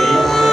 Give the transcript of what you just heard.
Amen.